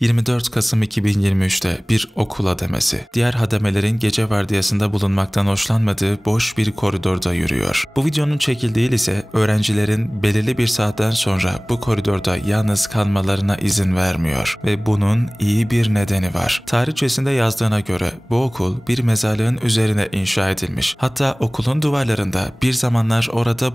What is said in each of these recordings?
24 Kasım 2023'te bir okul hademesi. Diğer hademelerin gece vardiyasında bulunmaktan hoşlanmadığı boş bir koridorda yürüyor. Bu videonun çekildiği ise öğrencilerin belirli bir saatten sonra bu koridorda yalnız kalmalarına izin vermiyor ve bunun iyi bir nedeni var. Tarihçesinde yazdığına göre bu okul bir mezarlığın üzerine inşa edilmiş. Hatta okulun duvarlarında bir zamanlar orada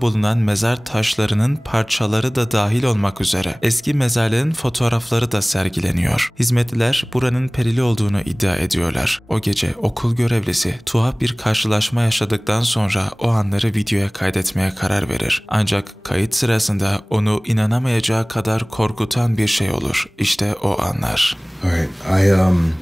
bulunan mezar taşlarının parçaları da dahil olmak üzere eski mezarlığın fotoğrafları da sergileniyor. Hizmetliler buranın perili olduğunu iddia ediyorlar. O gece okul görevlisi tuhaf bir karşılaşma yaşadıktan sonra o anları videoya kaydetmeye karar verir. Ancak kayıt sırasında onu inanamayacağı kadar korkutan bir şey olur. İşte o anlar. Alright, I um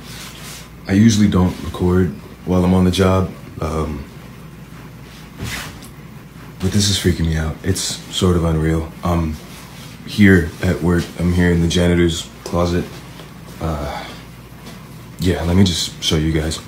I usually don't record while I'm on the job. Um but this is freaking me out. It's sort of unreal. I'm here at work. I'm here in the janitor's closet. Uh, yeah, let me just show you guys.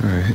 All right.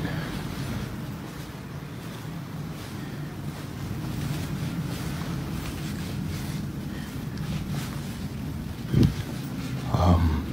Um,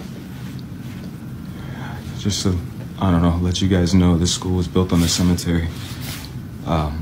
just to, I don't know, let you guys know this school was built on a cemetery. Um,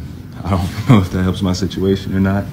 I don't know if that helps my situation or not,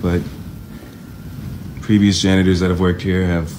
but previous janitors that have worked here have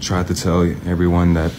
tried to tell everyone that,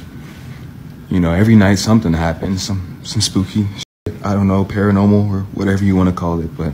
you know, every night something happens, some some spooky shit, I don't know, paranormal or whatever you want to call it, but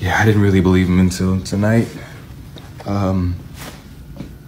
yeah, I didn't really believe him until tonight. Um,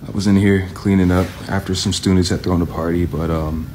I was in here cleaning up after some students had thrown a party, but um,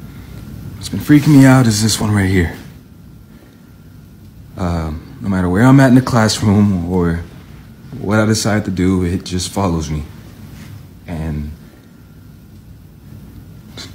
what's been freaking me out is this one right here. Um, no matter where I'm at in the classroom or what I decide to do, it just follows me. And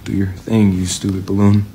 do your thing, you stupid balloon.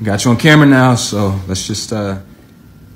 I got you on camera now, so let's just, uh,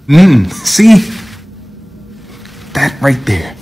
mm, see? That right there.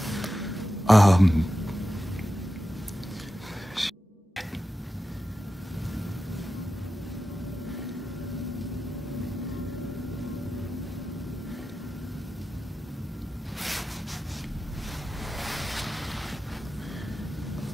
Um,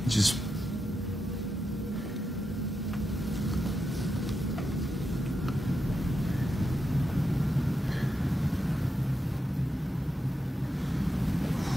just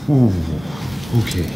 Ooh, okay.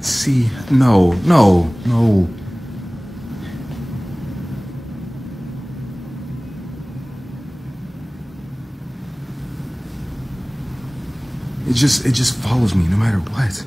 See, no, no, no. Just it just follows me no matter what.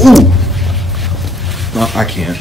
Ooh. No, I can't.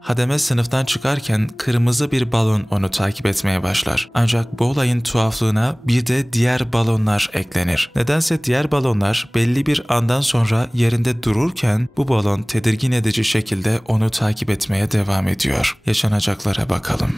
Hademe sınıftan çıkarken kırmızı bir balon onu takip etmeye başlar. Ancak bu olayın tuhaflığına bir de diğer balonlar eklenir. Nedense diğer balonlar belli bir andan sonra yerinde dururken bu balon tedirgin edici şekilde onu takip etmeye devam ediyor. Yaşanacaklara bakalım.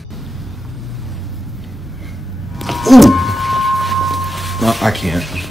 Ooh. No, I can't.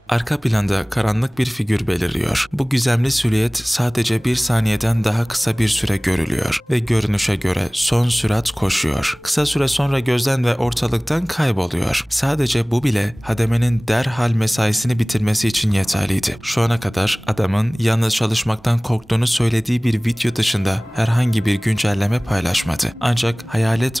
Arka planda karanlık bir figür beliriyor. Bu gizemli silüet sadece bir saniyeden daha kısa bir süre görülüyor ve görünüşe göre son sürat koşuyor. Kısa süre sonra gözden ve ortalıktan kayboluyor. Sadece bu bile hademenin derhal mesaisini bitirmesi için yeterliydi. Şu ana kadar adamın yalnız çalışmaktan korktuğunu söylediği bir video dışında herhangi bir güncelleme paylaşmadı. Ancak hayalet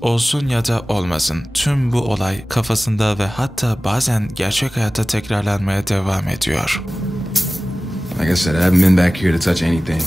olsun ya da olmasın tüm bu olay kafasında ve hatta bazen gerçek hayatta tekrarlanmaya devam ediyor. Like I said, I haven't been back here to touch anything.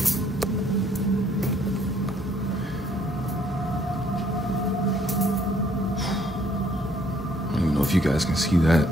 I don't even know if you guys can see that.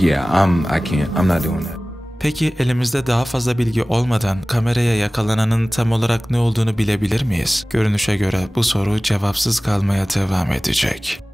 Yeah, I'm. I can't. I'm not doing that. Peki elimizde daha fazla bilgi olmadan kameraya yakalananın tam olarak ne olduğunu bilebilir miyiz? Görünüşe göre bu soru cevapsız kalmaya devam edecek.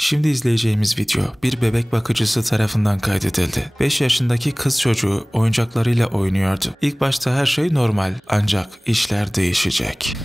Şimdi izleyeceğimiz video bir bebek bakıcısı tarafından kaydedildi. 5 yaşındaki kız çocuğu oyuncaklarıyla oynuyordu. İlk başta her şey normal ancak işler değişecek.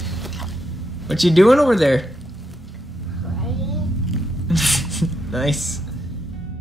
What you doing over there? nice.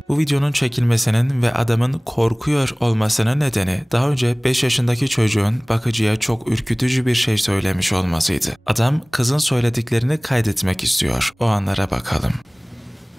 Bu videonun çekilmesinin ve adamın korkuyor olmasının nedeni daha önce 5 yaşındaki çocuğun bakıcıya çok ürkütücü bir şey söylemiş olmasıydı. Adam kızın söylediklerini kaydetmek istiyor. O anlara bakalım.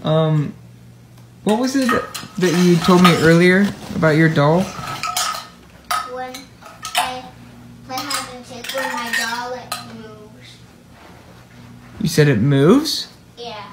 Um, what was it that you told me earlier about your doll? When I play hide and seek with my doll, it moves. You said it moves? Yeah.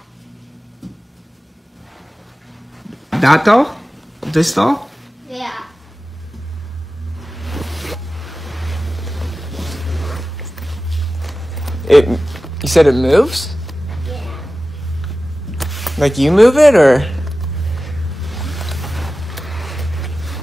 That doll? This doll? Yeah. It. You said it moves? Like you move it, or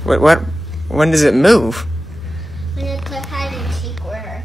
what? What? When does it move? When I play hide and seek with.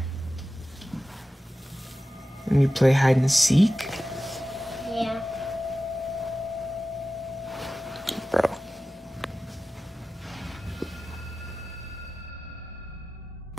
When you play hide and seek,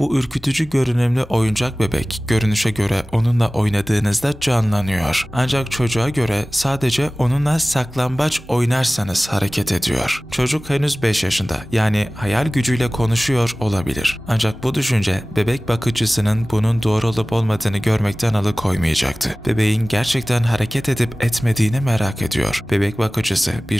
Bu ürkütücü görünümlü oyuncak bebek görünüşe göre onunla oynadığınızda canlanıyor. Ancak çocuğa göre sadece onunla saklambaç oynarsanız hareket ediyor. Çocuk henüz 5 yaşında yani hayal gücüyle konuşuyor olabilir. Ancak bu düşünce bebek bakıcısının bunun doğru olup olmadığını görmekten alıkoymayacaktı. Bebeğin gerçekten hareket edip etmediğini merak ediyor. Bebek bakıcısı bir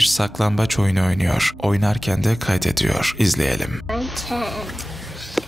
saklambaç oyunu oynuyor. Oynarken de kaydediyor. İzleyelim. I'm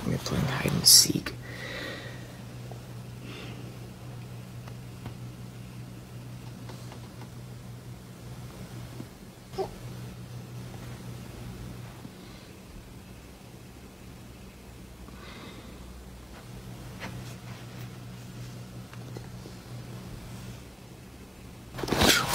10. We're playing hide and seek.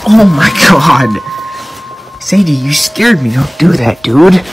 Oh my god! Sadie, you scared me. Don't do that, dude.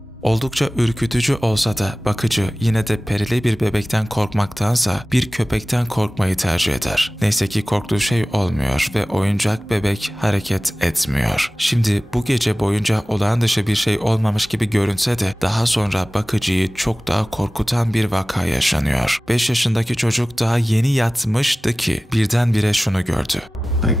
Oldukça ürkütücü olsa da bakıcı yine de perili bir bebekten korkmaktansa bir köpekten korkmayı tercih eder. Neyse ki korktuğu şey olmuyor ve oyuncak bebek hareket etmiyor. Şimdi bu gece boyunca olağan dışı bir şey olmamış gibi görünse de daha sonra bakıcıyı çok daha korkutan bir vaka yaşanıyor. 5 yaşındaki çocuk daha yeni yatmıştı ki birdenbire şunu gördü. Like,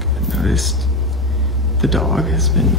noticed the dog has been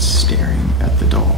staring at the doll.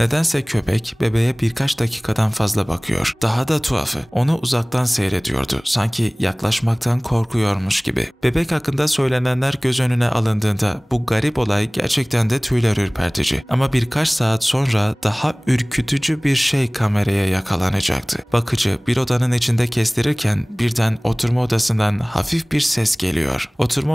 Nedense köpek bebeğe birkaç dakikadan fazla bakıyor. Daha da tuhafı onu uzaktan seyrediyordu. Sanki yaklaşmaktan korkuyormuş gibi. Bebek hakkında söylenenler göz önüne alındığında bu garip olay gerçekten de tüyler ürpertici. Ama birkaç saat sonra daha ürkütücü bir şey kameraya yakalanacaktı. Bakıcı bir odanın içinde kestirirken birden oturma odasından hafif bir ses geliyor. Oturma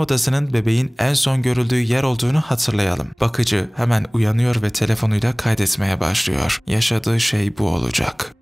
odasının bebeğin en son görüldüğü yer olduğunu hatırlayalım. Bakıcı hemen uyanıyor ve telefonuyla kaydetmeye başlıyor. Yaşadığı şey bu olacak.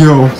Yo.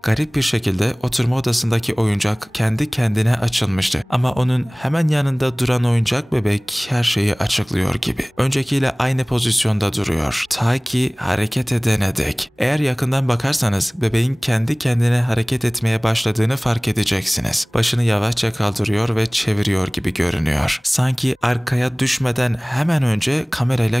Garip bir şekilde oturma odasındaki oyuncak kendi kendine açılmıştı. Ama onun hemen yanında duran oyuncak bebek her şeyi açıklıyor gibi. Öncekiyle aynı pozisyonda duruyor. Ta ki hareket edene dek. Eğer yakından bakarsanız bebeğin kendi kendine hareket etmeye başladığını fark edeceksiniz. Başını yavaşça kaldırıyor ve çeviriyor gibi görünüyor. Sanki arkaya düşmeden hemen önce kamerayla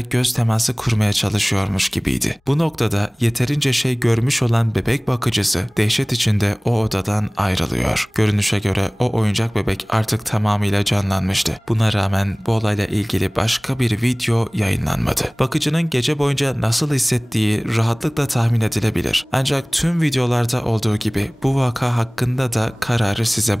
göz teması kurmaya çalışıyormuş gibiydi. Bu noktada yeterince şey görmüş olan bebek bakıcısı dehşet içinde o odadan ayrılıyor. Görünüşe göre o oyuncak bebek artık tamamıyla canlanmıştı. Buna rağmen bu olayla ilgili başka bir video yayınlanmadı. Bakıcının gece boyunca nasıl hissettiği rahatlıkla tahmin edilebilir. Ancak tüm videolarda olduğu gibi bu vaka hakkında da kararı size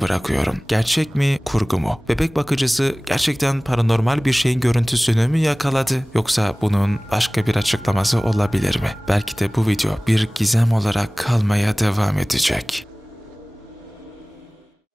bırakıyorum. Gerçek mi, kurgu mu? Bebek bakıcısı gerçekten paranormal bir şeyin görüntüsünü mü yakaladı yoksa bunun başka bir açıklaması olabilir mi? Belki de bu video bir gizem olarak kalmaya devam edecek.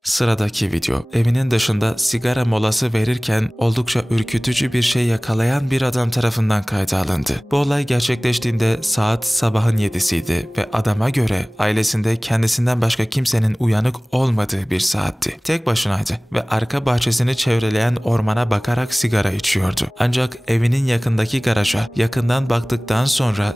Sıradaki video. Evinin dışında sigara molası verirken oldukça ürkütücü bir şey yakalayan bir adam tarafından kayda alındı. Bu olay gerçekleştiğinde saat sabahın 7'siydi ve adama göre ailesinde kendisinden başka kimsenin uyanık olmadığı bir saatti. Tek başınaydı ve arka bahçesini çevreleyen ormana bakarak sigara içiyordu. Ancak evinin yakındaki garaja yakından baktıktan sonra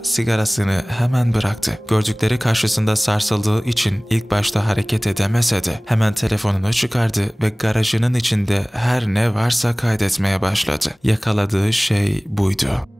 sigarasını hemen bıraktı. Gördükleri karşısında sarsıldığı için ilk başta hareket edemese de hemen telefonunu çıkardı ve garajının içinde her ne varsa kaydetmeye başladı. Yakaladığı şey buydu.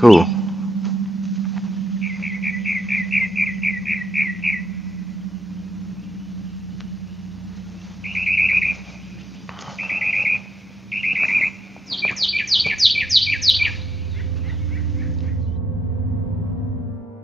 Cool.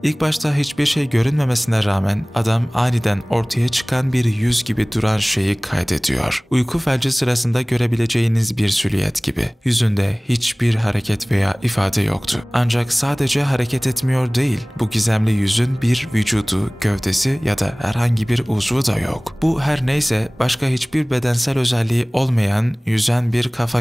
İlk başta hiçbir şey görünmemesine rağmen adam aniden ortaya çıkan bir yüz gibi duran şeyi kaydediyor. Uyku felci sırasında görebileceğiniz bir silüet gibi. Yüzünde hiçbir hareket veya ifade yoktu. Ancak sadece hareket etmiyor değil, bu gizemli yüzün bir vücudu, gövdesi ya da herhangi bir uzvu da yok. Bu her neyse başka hiçbir bedensel özelliği olmayan, yüzen bir kafa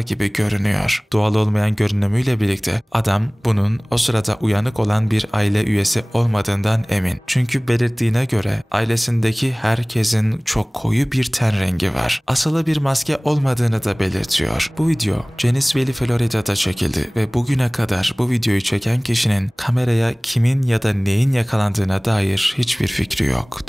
gibi görünüyor. Doğal olmayan görünümüyle birlikte adam bunun o sırada uyanık olan bir aile üyesi olmadığından emin. Çünkü belirttiğine göre ailesindeki herkesin çok koyu bir ten rengi var. Asılı bir maske olmadığını da belirtiyor. Bu video Janis Valley, Florida'da çekildi ve bugüne kadar bu videoyu çeken kişinin kameraya kimin ya da neyin yakalandığına dair hiçbir fikri yok.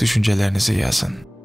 Düşüncelerinizi yazın.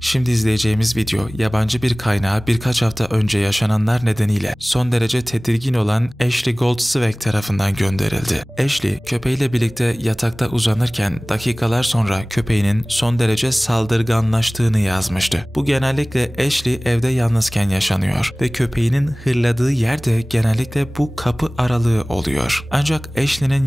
Şimdi izleyeceğimiz video yabancı bir kaynağa birkaç hafta önce yaşananlar nedeniyle son derece tedirgin olan Ashley Goldswag tarafından gönderildi. Ashley köpeğiyle birlikte yatakta uzanırken dakikalar sonra köpeğinin son derece saldırganlaştığını yazmıştı. Bu genellikle Ashley evde yalnızken yaşanıyor ve köpeğinin hırladığı yerde genellikle bu kapı aralığı oluyor. Ancak Ashley'nin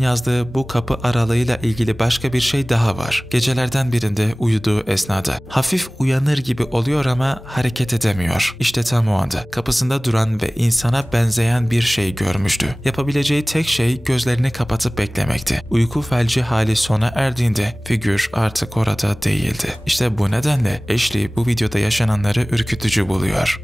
yazdığı bu kapı aralığıyla ilgili başka bir şey daha var. Gecelerden birinde uyuduğu esnada hafif uyanır gibi oluyor ama hareket edemiyor. İşte tam o anda kapısında duran ve insana benzeyen bir şey görmüştü. Yapabileceği tek şey gözlerini kapatıp beklemekti. Uyku felci hali sona erdiğinde figür artık orada değildi. İşte bu nedenle Ashley bu videoda yaşananları ürkütücü buluyor.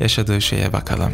Yaşadığı şeye bakalım.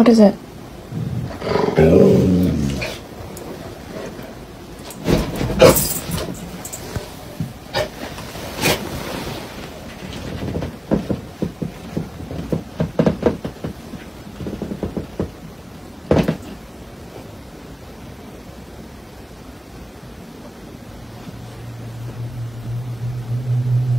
What is it?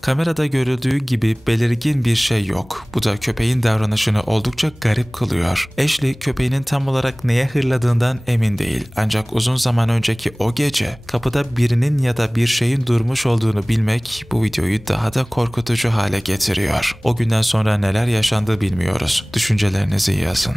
Kamerada görüldüğü gibi belirgin bir şey yok. Bu da köpeğin davranışını oldukça garip kılıyor. Ashley köpeğinin tam olarak neye hırladığından emin değil. Ancak uzun zaman önceki o gece kapıda birinin ya da bir şeyin durmuş olduğunu bilmek bu videoyu daha da korkutucu hale getiriyor. O günden sonra neler yaşandı bilmiyoruz. Düşüncelerinizi yazın.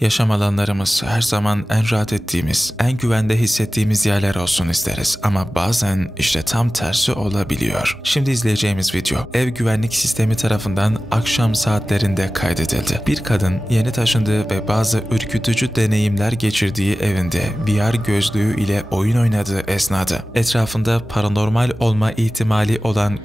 Yaşam alanlarımız her zaman en rahat ettiğimiz, en güvende hissettiğimiz yerler olsun isteriz ama bazen işte tam tersi olabiliyor. Şimdi izleyeceğimiz video ev güvenlik sistemi tarafından akşam saatlerinde kaydedildi. Bir kadın yeni taşındığı ve bazı ürkütücü deneyimler geçirdiği evinde VR gözlüğü ile oyun oynadığı esnada etrafında paranormal olma ihtimali olan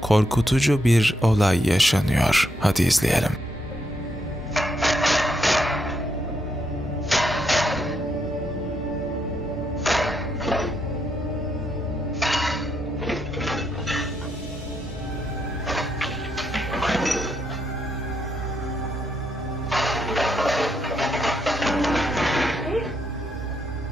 korkutucu bir olay yaşanıyor. Hadi izleyelim.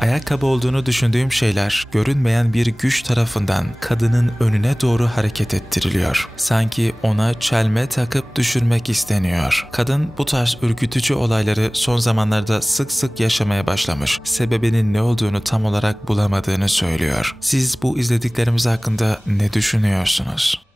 Ayakkabı olduğunu düşündüğüm şeyler görünmeyen bir güç tarafından kadının önüne doğru hareket ettiriliyor. Sanki ona çelme takıp düşürmek isteniyor. Kadın bu tarz ürkütücü olayları son zamanlarda sık sık yaşamaya başlamış. Sebebinin ne olduğunu tam olarak bulamadığını söylüyor. Siz bu izlediklerimiz hakkında ne düşünüyorsunuz?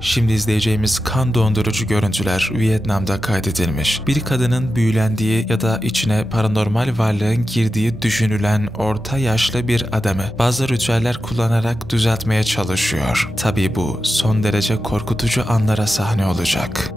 Şimdi izleyeceğimiz kan dondurucu görüntüler Vietnam'da kaydedilmiş. Bir kadının büyülendiği ya da içine paranormal varlığın girdiği düşünülen orta yaşlı bir adamı bazı ritüeller kullanarak düzeltmeye çalışıyor. Tabii bu son derece korkutucu anlara sahne olacak.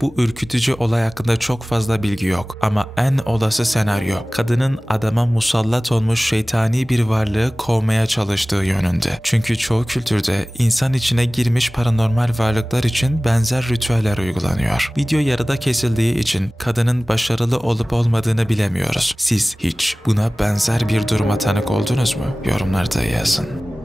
Bu ürkütücü olay hakkında çok fazla bilgi yok ama en olası senaryo kadının adama musallat olmuş şeytani bir varlığı kovmaya çalıştığı yönünde. Çünkü çoğu kültürde insan içine girmiş paranormal varlıklar için benzer ritüeller uygulanıyor. Video yarıda kesildiği için kadının başarılı olup olmadığını bilemiyoruz. Siz hiç buna benzer bir duruma tanık oldunuz mu? Yorumlarda yazın.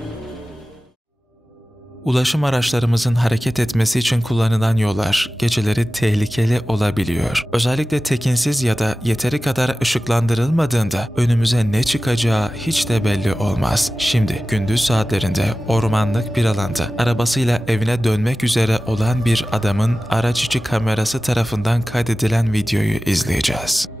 Ulaşım araçlarımızın hareket etmesi için kullanılan yollar geceleri tehlikeli olabiliyor. Özellikle tekinsiz ya da yeteri kadar ışıklandırılmadığında önümüze ne çıkacağı hiç de belli olmaz. Şimdi gündüz saatlerinde ormanlık bir alanda arabasıyla evine dönmek üzere olan bir adamın araç içi kamerası tarafından kaydedilen videoyu izleyeceğiz.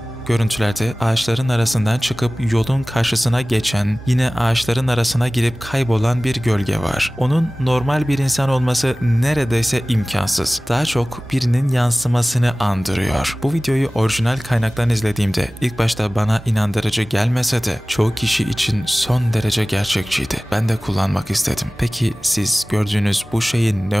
Görüntülerde ağaçların arasından çıkıp yolun karşısına geçen, yine ağaçların arasına girip kaybolan bir gölge var. Onun normal bir insan olması neredeyse imkansız. Daha çok birinin yansımasını andırıyor. Bu videoyu orijinal kaynaktan izlediğimde ilk başta bana inandırıcı gelmese de çoğu kişi için son derece gerçekçiydi. Ben de kullanmak istedim. Peki siz gördüğünüz bu şeyin ne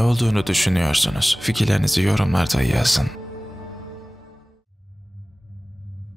olduğunu düşünüyorsunuz? Fikirlerinizi yorumlarda yazın.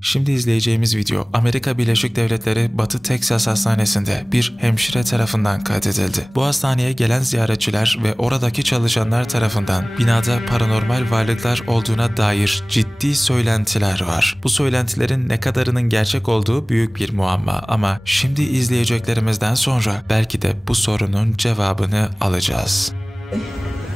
Şimdi izleyeceğimiz video Amerika Birleşik Devletleri Batı Teksas Hastanesi'nde bir hemşire tarafından kaydedildi. Bu hastaneye gelen ziyaretçiler ve oradaki çalışanlar tarafından binada paranormal varlıklar olduğuna dair ciddi söylentiler var. Bu söylentilerin ne kadarının gerçek olduğu büyük bir muamma ama şimdi izleyeceklerimizden sonra belki de bu sorunun cevabını alacağız.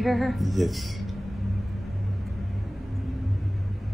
You hear her? Yes.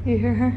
You hear her?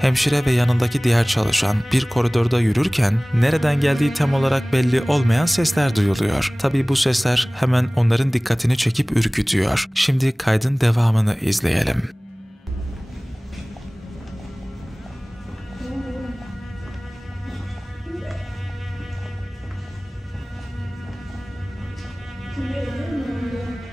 Hemşire ve yanındaki diğer çalışan bir koridorda yürürken nereden geldiği tam olarak belli olmayan sesler duyuluyor. Tabii bu sesler hemen onların dikkatini çekip ürkütüyor. Şimdi kaydın devamını izleyelim.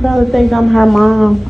probably thinks I'm her mom.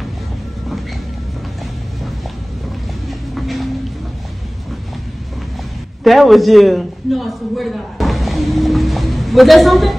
That was you. No, I swear to God. Was that something?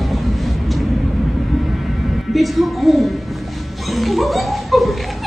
Bitch, come home.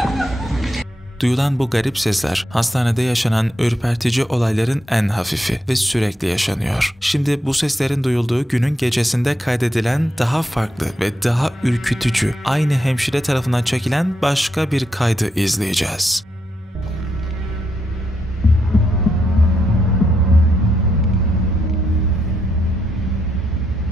Duyulan bu garip sesler hastanede yaşanan ürpertici olayların en hafifi ve sürekli yaşanıyor. Şimdi bu seslerin duyulduğu günün gecesinde kaydedilen daha farklı ve daha ürkütücü, aynı hemşire tarafından çekilen başka bir kaydı izleyeceğiz.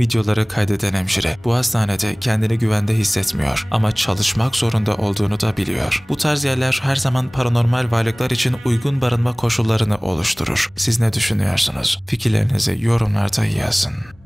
Videoları kaydeden hemşire bu hastanede kendini güvende hissetmiyor ama çalışmak zorunda olduğunu da biliyor. Bu tarz yerler her zaman paranormal varlıklar için uygun barınma koşullarını oluşturur. Siz ne düşünüyorsunuz? Fikirlerinizi yorumlarda yazın.